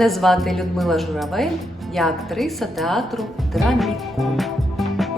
Мене звати Людмила Журавель, я актриса театру Драмікон.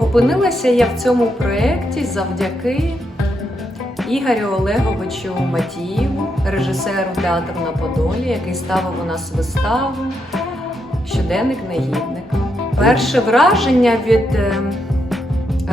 Опинилася я в цьому проєкті завдяки Ігорю Олеговичу Матієву, режисеру театру на Подолі, який ставив у нас виставу Щоденник негідника. Перше враження від е,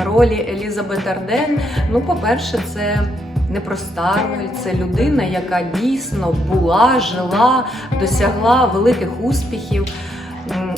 ролі Елізабет Арден. Ну, по-перше, це непроста роль, це людина, яка дійсно була, жила, досягла великих успіхів.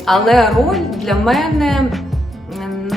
Але роль для мене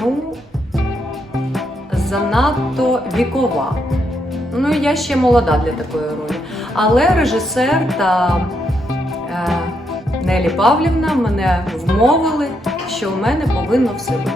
ну, занадто вікова. Ну, я ще молода для такої ролі. Але режисер та е, Нелі Павлівна мене вмовили, що у мене повинно все вийти.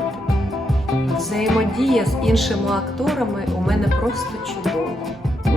Взаємодія з іншими акторами у мене просто чудова.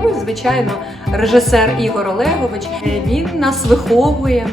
Ну і звичайно, режисер Ігор Олегович він нас виховує.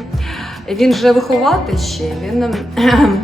Він же вихователь ще, він ем,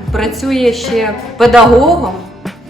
працює ще педагогом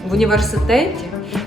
в університеті,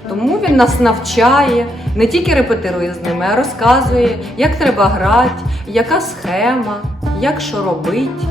тому він нас навчає, не тільки репетирує з ними, а розказує, як треба грати, яка схема, як що робити.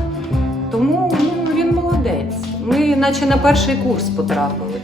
Тому ну, він молодець. Ми наче на перший курс потрапили.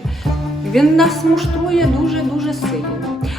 Він нас муштрує дуже-дуже сильно.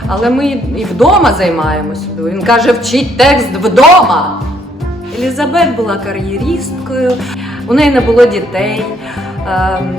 Але ми і вдома займаємося. Він каже, вчіть текст вдома. Елізабет була кар'єристкою, у неї не було дітей. Ем,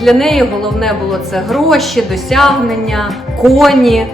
Для неї головне було це гроші, досягнення, коні.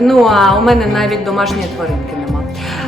Ну а у мене навіть домашньої тваринки нема.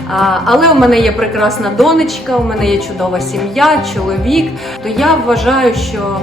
А, Але у мене є прекрасна донечка, у мене є чудова сім'я, чоловік. То я вважаю, що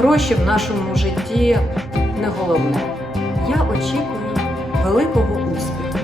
гроші в нашому житті не головне. Я очікую великого успіху.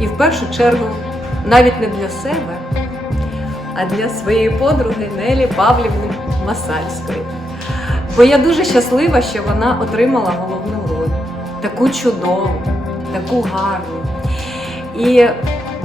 І в першу чергу навіть не для себе, а для своєї подруги Нелі Павлівни Масальської. Бо я дуже щаслива, що вона отримала головну роль, таку чудову, таку гарну. І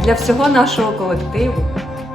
для всього нашого колективу,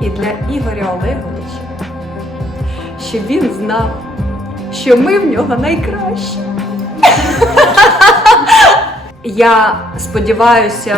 і для Ігоря Олеговича, щоб він знав, що ми в нього найкращі. Я сподіваюся,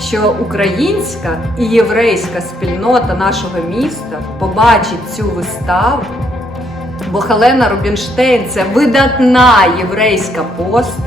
що українська і єврейська спільнота нашого міста побачить цю виставу, бо Хелена Рубінштейн це видатна єврейська постать,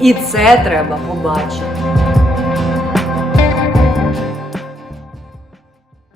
і це треба побачити.